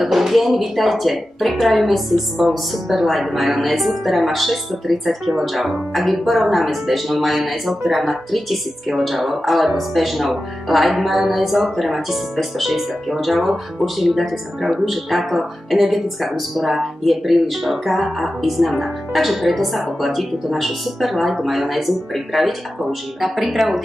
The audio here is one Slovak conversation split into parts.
Dobrý deň, vítajte. Pripravíme si spolu Super Light majonézu, ktorá má 630 kJ. Ak ju porovnáme s bežnou majonézou, ktorá má 3000 kJ, alebo s bežnou Light majonézou, ktorá má 1260 kJ, určite mi dáte sa pravdu, že táto energetická úspora je príliš veľká a významná. Takže preto sa oplatí túto našu Super Light majonézu pripraviť a používať. Na prípravu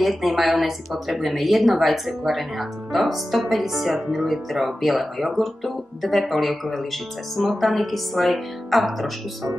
dietnej majonézy potrebujeme jedno vajce uvarené na tvrdo, 150 ml bieleho jogurtu, dve polievkové lyžice smotany kyslej a trošku soli.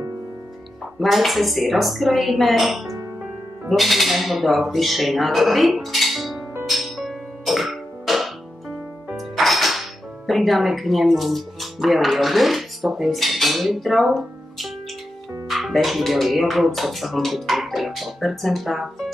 Vajce si rozkrojíme, vložíme ho do vyššej nádoby, pridáme k nemu bielý jogurt 150 ml, bežný bielý jogurt s obsahom 3,5%,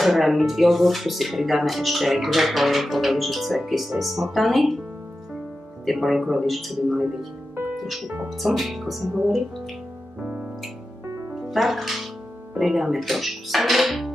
Okrem jogurtu si pridáme ešte dve polievkové lyžice kyslej smotany. Tie polievkové lyžice by mali byť trošku kopcom, ako sa hovorí. Tak, pridáme trošku soli.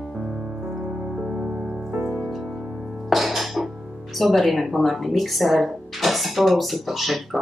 Zoberieme ponorný mixer a spolu si to všetko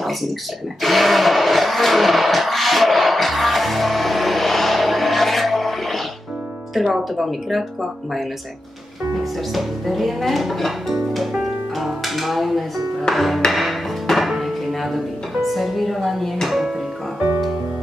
rozmixujeme. Trvalo to veľmi krátko, majonéze. Mixer sa vyberieme a majonézu práve nejakej nádoby servírovanie, napríklad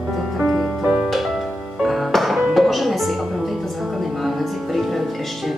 to takéto. A môžeme si okrem tejto základnej majonézy pripraviť ešte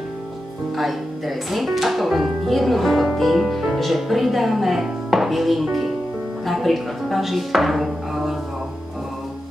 aj dressing, a to len jednoducho tým, že pridáme bylinky, napríklad pažitku alebo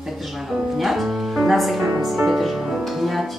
petržlenovú hňať. Nasekáme si petržlenovú hňať,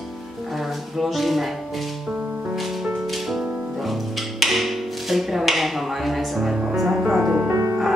vložíme do pripraveného majonézového základu a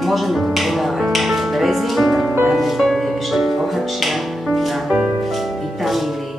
môžeme to podávať ako dressing, táto majonéza bude ešte bohatšia na vitamíny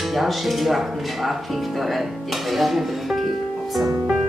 a ďalšie bioaktívne látky, ktoré tieto jadné bylinky obsahujú.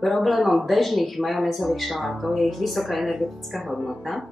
Problémom bežných majonézových šalátov je ich vysoká energetická hodnota,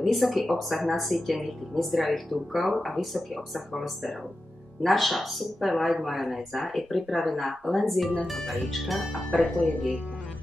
vysoký obsah nasýtených tých nezdravých tukov a vysoký obsah cholesterolu. Naša Super Light majonéza je pripravená len z jedného vajíčka a preto je dietná.